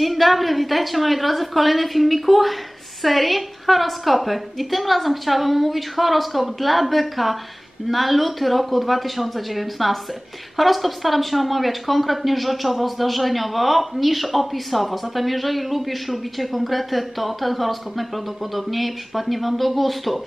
Dzień dobry, witajcie moi drodzy w kolejnym filmiku z serii horoskopy. I tym razem chciałabym omówić horoskop dla byka na luty roku 2019. Horoskop staram się omawiać konkretnie rzeczowo, zdarzeniowo niż opisowo. Zatem jeżeli lubisz, lubicie konkrety, to ten horoskop najprawdopodobniej przypadnie Wam do gustu.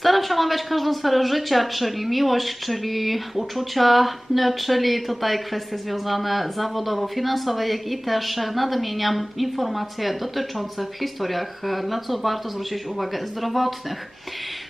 Staram się omawiać każdą sferę życia, czyli miłość, czyli uczucia, czyli tutaj kwestie związane zawodowo-finansowe, jak i też nadmieniam informacje dotyczące w historiach, na co warto zwrócić uwagę, zdrowotnych.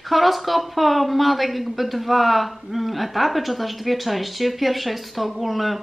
Horoskop ma tak jakby dwa mm, etapy, czy też dwie części. Pierwsze jest to ogólny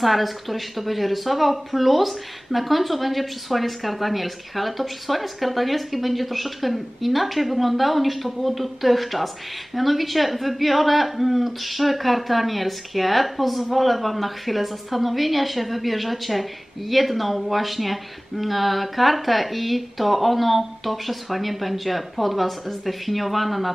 zarys, który się to będzie rysował, plus na końcu będzie przesłanie z kart anielskich, ale to przesłanie z kart anielskich będzie troszeczkę inaczej wyglądało niż to było dotychczas. Mianowicie wybiorę mm, trzy karty anielskie, pozwolę Wam na chwilę zastanowienia się, wybierzecie jedną właśnie mm, e, kartę i to ono, to przesłanie będzie pod Was zdefiniowane na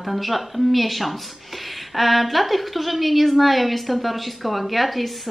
tenże miesiąc. E, dla tych, którzy mnie nie znają, jestem tarocistką Agiatis,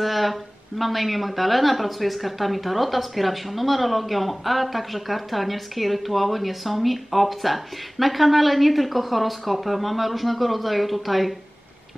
Mam na imię Magdalena, pracuję z kartami Tarota, wspieram się numerologią, a także karty anielskie i rytuały nie są mi obce. Na kanale nie tylko horoskopy, mamy różnego rodzaju tutaj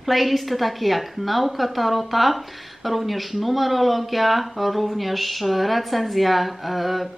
playlisty takie jak Nauka Tarota, również numerologia, również recenzja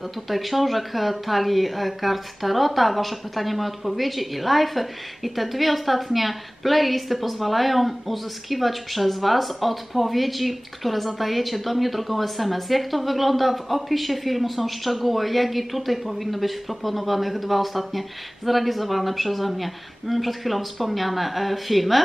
e, tutaj książek talii e, kart Tarota, Wasze pytania, moje odpowiedzi i live. I te dwie ostatnie playlisty pozwalają uzyskiwać przez Was odpowiedzi, które zadajecie do mnie drogą SMS. Jak to wygląda? W opisie filmu są szczegóły, jak i tutaj powinny być w proponowanych dwa ostatnie zrealizowane przeze mnie mm, przed chwilą wspomniane e, filmy.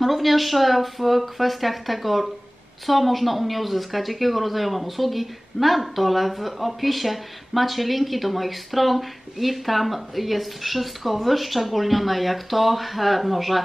Również w kwestiach tego, co można u mnie uzyskać, jakiego rodzaju mam usługi. Na dole w opisie macie linki do moich stron i tam jest wszystko wyszczególnione, jak to e, może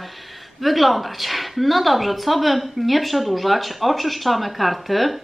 wyglądać. No dobrze, co by nie przedłużać, oczyszczamy karty,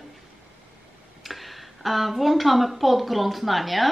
włączamy podgląd na nie.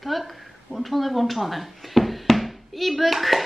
Tak, włączone, włączone. I byk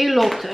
i luty.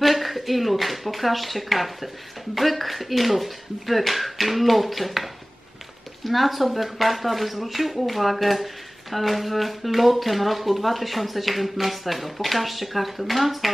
Byk i luty. Pokażcie karty. Byk i luty. Byk, luty. Na co byk warto, aby zwrócił uwagę w lutym roku 2019. Pokażcie karty, na co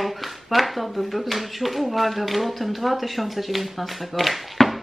warto, aby byk zwrócił uwagę w lutym 2019 roku.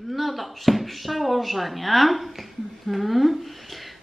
No dobrze, przełożenie. Mhm.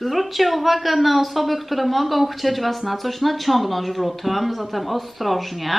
Zwróćcie uwagę na osoby, które mogą chcieć Was na coś naciągnąć w lutym, zatem ostrożnie.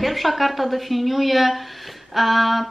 Pierwsza karta definiuje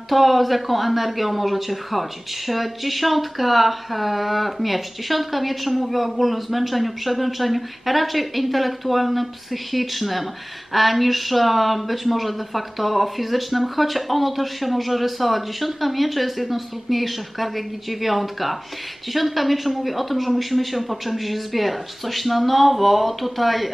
to z jaką energią możecie wchodzić. Dziesiątka e, mieczy. Dziesiątka mieczy mówi o ogólnym zmęczeniu, przemęczeniu, raczej intelektualnym, psychicznym, e, niż e, być może de facto fizycznym, choć ono też się może rysować. Dziesiątka mieczy jest jedną z trudniejszych kart, jak i dziewiątka. Dziesiątka mieczy mówi o tym, że musimy się po czymś zbierać. Coś na nowo tutaj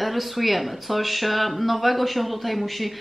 rysujemy, coś nowego się tutaj musi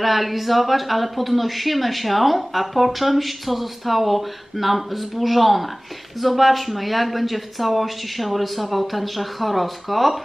realizować, ale podnosimy się się, a po czymś, co zostało nam zburzone. Zobaczmy, jak będzie w całości się rysował tenże horoskop.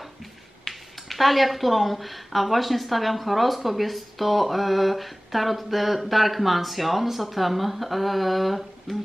Talia, którą a właśnie stawiam horoskop, jest to e, Tarot The Dark Mansion, zatem e,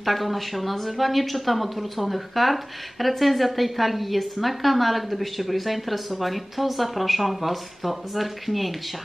tak ona się nazywa. Nie czytam odwróconych kart. Recenzja tej talii jest na kanale. Gdybyście byli zainteresowani, to zapraszam Was do zerknięcia.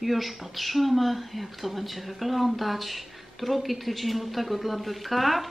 Już patrzymy, jak to będzie wyglądać. Drugi tydzień lutego dla byka.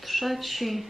Trzeci.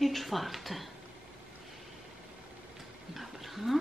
I czwarty. Dobra.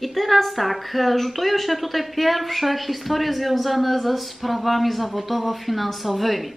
I tak, rzutują się tutaj pierwsze historie związane ze sprawami zawodowo-finansowymi.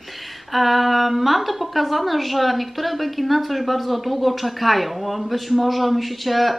E, mam to pokazane, że niektóre byki na coś bardzo długo czekają. Być może musicie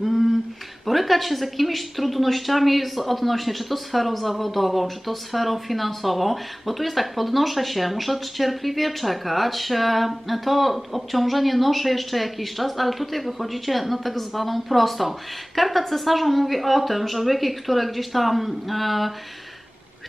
mm, borykać się z jakimiś trudnościami odnośnie, czy to sferą zawodową, czy to sferą finansową, bo tu jest tak, podnoszę się, muszę cierpliwie czekać, e, to obciążenie noszę jeszcze jakiś czas, ale tutaj wychodzicie na tak zwaną prostą. Karta cesarza mówi o tym, że byki, które gdzieś tam e,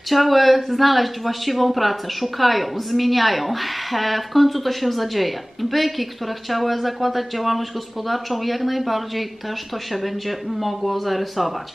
chciały znaleźć właściwą pracę, szukają, zmieniają. E, w końcu to się zadzieje. Byki, które chciały zakładać działalność gospodarczą, jak najbardziej też to się będzie mogło zarysować.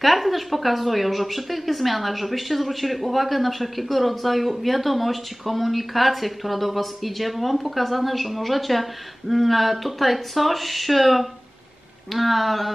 Karty też pokazują, że przy tych zmianach, żebyście zwrócili uwagę na wszelkiego rodzaju wiadomości, komunikację, która do Was idzie, bo mam pokazane, że możecie mm, tutaj coś e,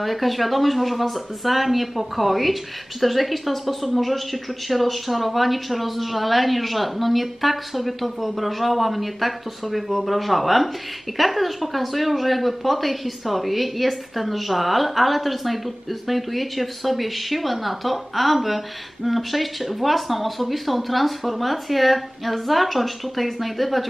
jakaś wiadomość może Was zaniepokoić, czy też w jakiś tam sposób możecie czuć się rozczarowani czy rozżaleni, że no nie tak sobie to wyobrażałam, nie tak to sobie wyobrażałem. I karty też pokazują, że jakby po tej historii jest ten żal, ale też znajdu znajdujecie w sobie siłę na to, aby mm, przejść własną, osobistą transformację, zacząć tutaj znajdywać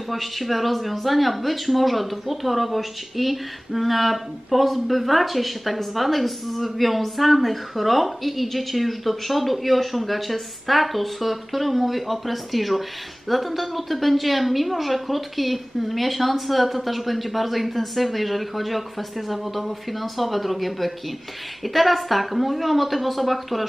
właściwe rozwiązania, być może dwutorowość i mm, pozbywać pozbywacie się tak zwanych związanych rąk i idziecie już do przodu i osiągacie status, który mówi o prestiżu. Zatem ten luty będzie, mimo że krótki miesiąc, to też będzie bardzo intensywny, jeżeli chodzi o kwestie zawodowo-finansowe, drogie byki. I teraz tak, mówiłam o tych osobach, które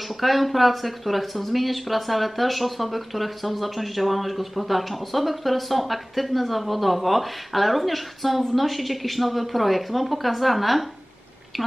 szukają pracy, które chcą zmieniać pracę, ale też osoby, które chcą zacząć działalność gospodarczą. Osoby, które są aktywne zawodowo, ale również chcą wnosić jakiś nowy projekt. Mam pokazane,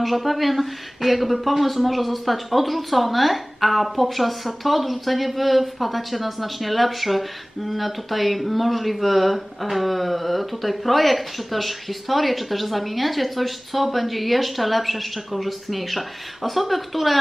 że pewien jakby pomysł może zostać odrzucony, a poprzez to odrzucenie Wy wpadacie na znacznie lepszy mm, tutaj możliwy e, tutaj projekt, czy też historię, czy też zamieniacie coś, co będzie jeszcze lepsze, jeszcze korzystniejsze. Osoby, które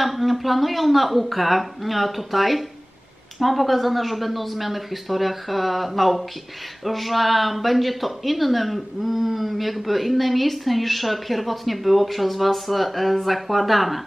planują naukę e, tutaj, Mam pokazane, że będą zmiany w historiach e, nauki, że będzie to innym, mm, jakby inne miejsce niż pierwotnie było przez Was e, zakładane.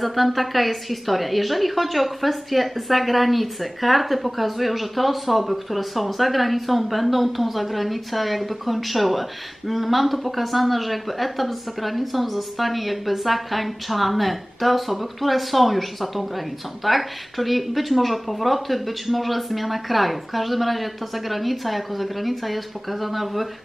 Zatem taka jest historia. Jeżeli chodzi o kwestie zagranicy, karty pokazują, że te osoby, które są za granicą, będą tą zagranicę jakby kończyły. Mm, mam to pokazane, że jakby etap z zagranicą zostanie jakby zakańczany. Te osoby, które są już za tą granicą, tak? Czyli być może powroty, być może zmiana kraju. W każdym razie ta zagranica jako zagranica jest pokazana w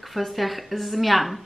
kwestiach zmian.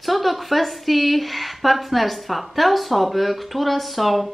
Co do kwestii partnerstwa, te osoby, które są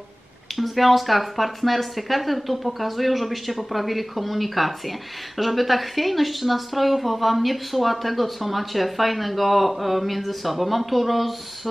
w związkach, w partnerstwie, karty tu pokazują, żebyście poprawili komunikację, żeby ta chwiejność nastrojów Wam nie psuła tego, co macie fajnego e, między sobą. Mam tu roz,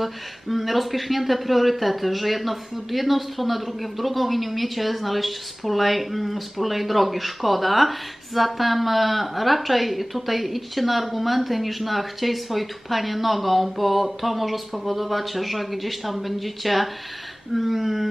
mm, rozpiesznięte priorytety, że jedno w jedną stronę, drugie w drugą i nie umiecie znaleźć wspólnej, mm, wspólnej drogi. Szkoda. Zatem e, raczej tutaj idźcie na argumenty niż na chciej swoje tupanie nogą, bo to może spowodować, że gdzieś tam będziecie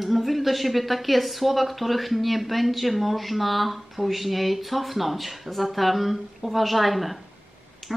mówili do siebie takie słowa, których nie będzie można później cofnąć. Zatem uważajmy.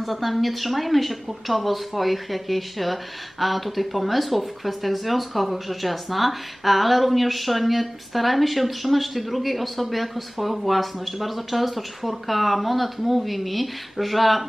Zatem nie trzymajmy się kurczowo swoich jakichś e, tutaj pomysłów w kwestiach związkowych, rzecz jasna, ale również nie starajmy się trzymać tej drugiej osoby jako swoją własność. Bardzo często czwórka monet mówi mi, że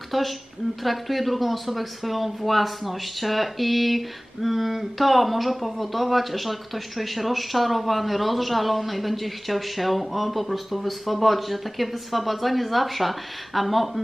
ktoś traktuje drugą osobę jak swoją własność i mm, to może powodować, że ktoś czuje się rozczarowany, rozżalony i będzie chciał się po prostu wyswobodzić. Takie wyswobodzenie zawsze,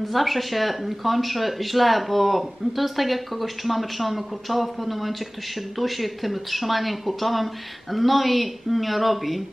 zawsze się kończy źle, bo to jest tak jak kogoś trzymamy, trzymamy kurczowo, w pewnym momencie ktoś się dusi tym trzymaniem kurczowym, no i robi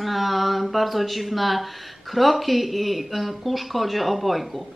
e, bardzo dziwne kroki i e, ku szkodzie obojgu.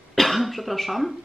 Przepraszam.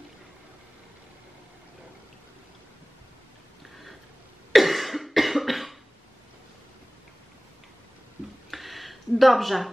Dobrze.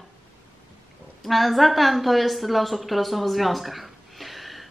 E, zatem to jest dla osób, które są w związkach.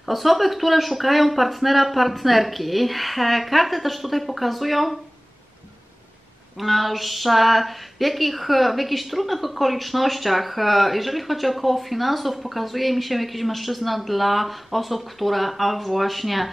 Osoby, które szukają partnera, partnerki, e, karty też tutaj pokazują, e, że w, jakich, w jakichś trudnych okolicznościach, e, jeżeli chodzi o koło finansów, pokazuje mi się jakiś mężczyzna dla osób, które właśnie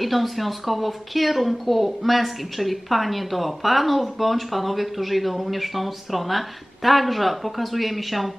idą związkowo w kierunku męskim, czyli panie do panów, bądź panowie, którzy idą również w tą stronę. Także pokazuje mi się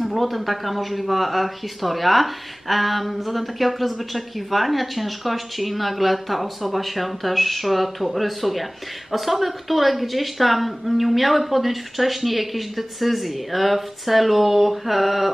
w lutym taka możliwa e, historia. Zatem taki okres wyczekiwania, ciężkości i nagle ta osoba się też e, tu rysuje. Osoby, które gdzieś tam nie umiały podjąć wcześniej jakiejś decyzji e, w celu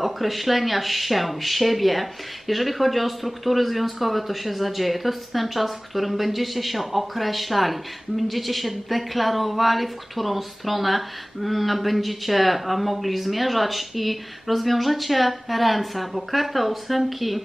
określenia się, siebie, jeżeli chodzi o struktury związkowe, to się zadzieje. To jest ten czas, w którym będziecie się określali, będziecie się deklarowali, w którą stronę mm, będziecie mogli zmierzać i rozwiążecie ręce, bo karta ósemki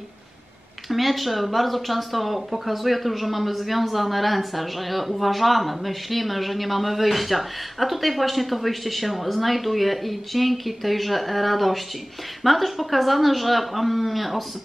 Miecz bardzo często pokazuje to, że mamy związane ręce, że uważamy, myślimy, że nie mamy wyjścia, a tutaj właśnie to wyjście się znajduje i dzięki tejże radości. Mam też pokazane, że um,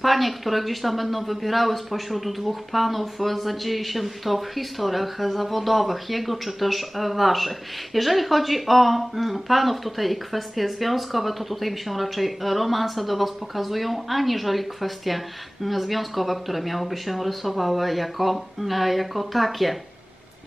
panie, które gdzieś tam będą wybierały spośród dwóch panów, zadzieje się to w historiach zawodowych, jego czy też waszych. Jeżeli chodzi o um, panów tutaj i kwestie związkowe, to tutaj mi się raczej romanse do Was pokazują, aniżeli kwestie um, związkowe które miałyby się rysowały jako, e, jako takie.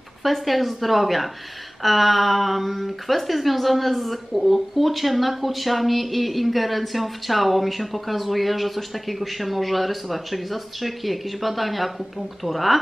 W kwestiach zdrowia Kwestie związane z kłuciem, nakłuciami i ingerencją w ciało mi się pokazuje, że coś takiego się może rysować, czyli zastrzyki, jakieś badania, akupunktura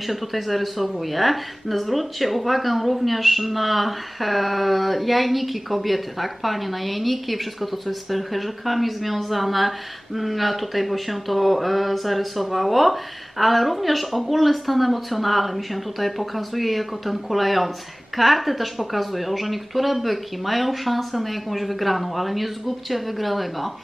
się tutaj zarysowuje. Zwróćcie uwagę również na e, jajniki kobiety, tak? Panie na jajniki, wszystko to, co jest z pęcherzykami związane, mm, tutaj bo się to e, zarysowało, ale również ogólny stan emocjonalny mi się tutaj pokazuje jako ten kulejący. Karty też pokazują, że niektóre byki mają szansę na jakąś wygraną, ale nie zgubcie wygranego.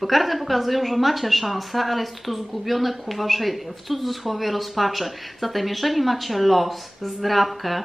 Bo karty pokazują, że macie szansę, ale jest to zgubione ku waszej, w cudzysłowie, rozpaczy. Zatem jeżeli macie los, zdrabkę,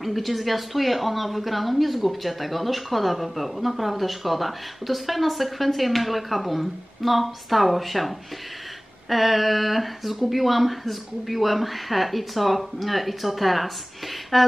gdzie zwiastuje ona wygraną, nie zgubcie tego, no szkoda by było, naprawdę szkoda. Bo to jest fajna sekwencja i nagle kabum, no stało się. E, zgubiłam, zgubiłem e, i co, e, i co teraz.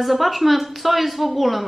Zobaczmy, co jest w ogóle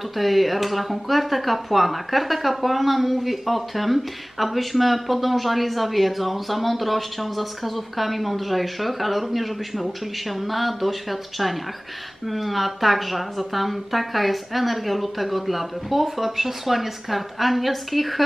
tutaj rozrachunku. Karta kapłana. Karta kapłana mówi o tym, abyśmy podążali za wiedzą, za mądrością, za wskazówkami mądrzejszych, ale również, żebyśmy uczyli się na doświadczeniach. Mm, także, zatem taka jest energia lutego dla byków. Przesłanie z kart anielskich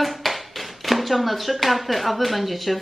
wyciągnę trzy karty, a Wy będziecie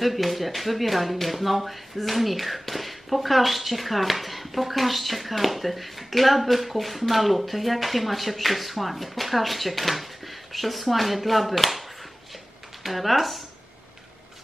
wybierali jedną z nich. Pokażcie karty, pokażcie karty dla byków na luty. Jakie macie przesłanie? Pokażcie karty. Przesłanie dla byków. Raz.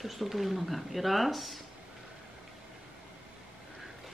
Już do góry nogami. Raz.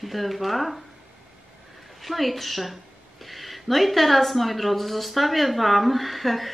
Dwa. No i trzy. No i teraz, moi drodzy, zostawię Wam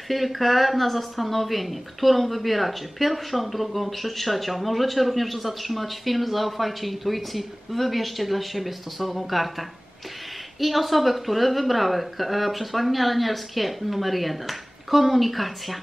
chwilkę na zastanowienie, którą wybieracie. Pierwszą, drugą czy trzecią. Możecie również zatrzymać film, zaufajcie intuicji, wybierzcie dla siebie stosowną kartę. I osoby, które wybrały e, przesłanie leniarskie numer jeden. Komunikacja.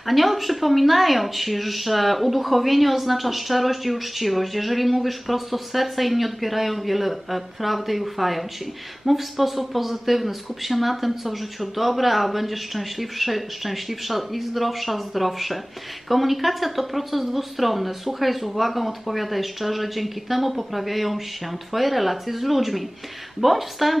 Anioły przypominają Ci, że uduchowienie oznacza szczerość i uczciwość. Jeżeli mówisz prosto z serca, inni odbierają wiele e, prawdy i ufają Ci. Mów w sposób pozytywny, skup się na tym, co w życiu dobre, a będziesz szczęśliwszy, szczęśliwsza i zdrowsza, zdrowszy. Komunikacja to proces dwustronny. Słuchaj z uwagą, odpowiadaj szczerze, dzięki temu poprawiają się Twoje relacje z ludźmi. Bądź w stałym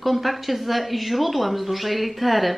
kontakcie ze źródłem z dużej litery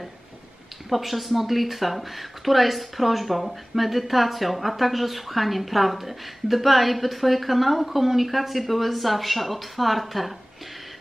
poprzez modlitwę, która jest prośbą, medytacją, a także słuchaniem prawdy. Dbaj, by Twoje kanały komunikacji były zawsze otwarte.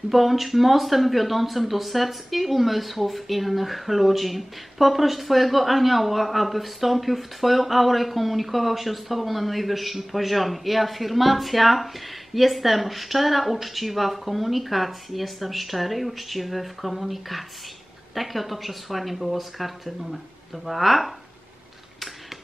Bądź mostem wiodącym do serc i umysłów innych ludzi. Poproś Twojego anioła, aby wstąpił w Twoją aurę i komunikował się z Tobą na najwyższym poziomie. I afirmacja Jestem szczera, uczciwa w komunikacji. Jestem szczery i uczciwy w komunikacji. Takie oto przesłanie było z karty numer 2.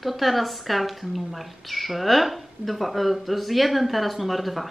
To teraz z karty numer 3. Dwa, e, z 1 teraz numer 2.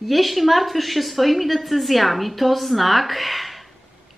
Jeśli martwisz się swoimi decyzjami, to znak,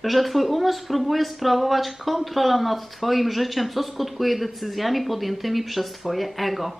że Twój umysł próbuje sprawować kontrolę nad Twoim życiem, co skutkuje decyzjami podjętymi przez Twoje ego.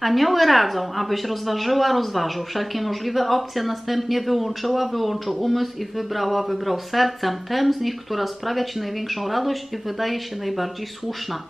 Anioły radzą, abyś rozważyła, rozważył wszelkie możliwe opcje, następnie wyłączyła, wyłączył umysł i wybrała, wybrał sercem tę z nich, która sprawia Ci największą radość i wydaje się najbardziej słuszna.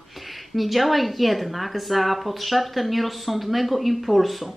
Nie działaj jednak za podszeptem nierozsądnego impulsu,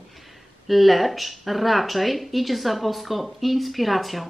lecz raczej idź za boską inspiracją.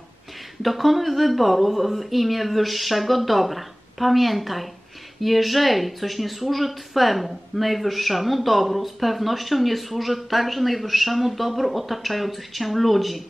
Dokonuj wyborów w imię wyższego dobra. Pamiętaj, Jeżeli coś nie służy Twemu najwyższemu dobru, z pewnością nie służy także najwyższemu dobru otaczających Cię ludzi.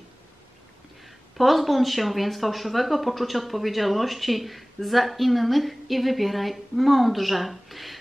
Pozbądź się więc fałszywego poczucia odpowiedzialności za innych i wybieraj mądrze.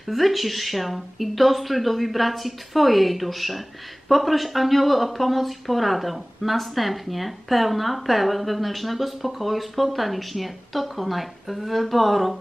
Wycisz się i dostrój do wibracji Twojej duszy. Poproś anioły o pomoc i poradę. Następnie, pełna, pełen wewnętrznego spokoju, spontanicznie dokonaj wyboru.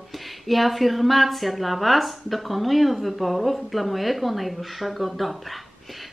I afirmacja dla Was: dokonuję wyborów dla mojego najwyższego dobra.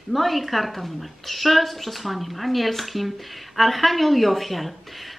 No i karta numer 3 z przesłaniem anielskim. Archanioł Jofiel.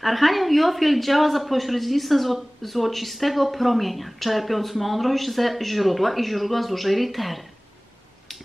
Archanioł Jofiel działa za pośrednictwem zło złocistego promienia, czerpiąc mądrość ze źródła i źródła z dużej litery.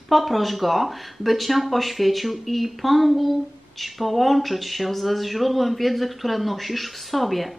Poproś go, by Cię oświecił i pomógł Ci połączyć się ze źródłem wiedzy, które nosisz w sobie.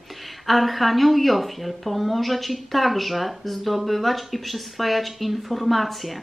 Archanioł Jofiel pomoże Ci także zdobywać i przyswajać informacje.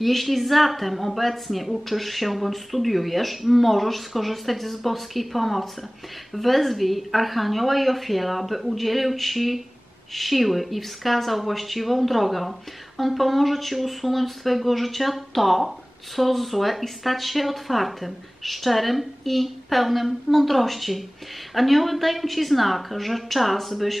Jeśli zatem obecnie uczysz się bądź studiujesz, możesz skorzystać z boskiej pomocy. Wezwij Archanioła Jofiela, by udzielił Ci siły i wskazał właściwą drogę. On pomoże Ci usunąć z Twojego życia to, co złe i stać się otwartym, szczerym i pełnym mądrości. Anioły dają Ci znak, że czas, byś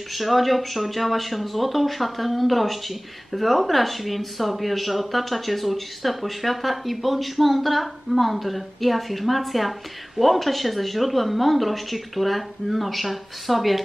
przyodział, przyodziała się w złotą szatę mądrości. Wyobraź więc sobie, że otacza Cię złocista poświata i bądź mądra, mądry. I afirmacja łączę się ze źródłem mądrości, które noszę w sobie.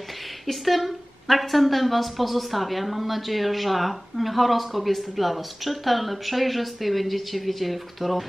I z tym akcentem Was pozostawiam. Mam nadzieję, że horoskop jest dla Was czytelny, przejrzysty i będziecie wiedzieli, w którą,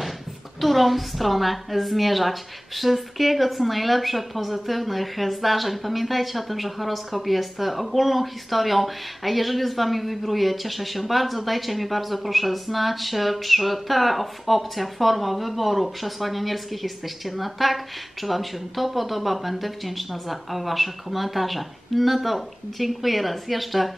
w którą stronę zmierzać. Wszystkiego, co najlepsze, pozytywnych zdarzeń. Pamiętajcie o tym, że horoskop jest ogólną historią, jeżeli z Wami wibruje, cieszę się bardzo. Dajcie mi bardzo proszę znać, czy ta opcja, forma wyboru przesłań anielskich jesteście na tak, czy Wam się to podoba. Będę wdzięczna za Wasze komentarze. No to dziękuję raz jeszcze.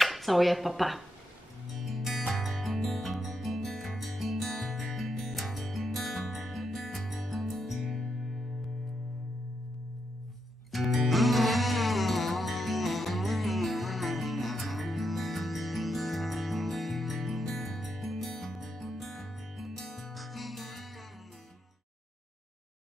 Całuję, papa. Pa.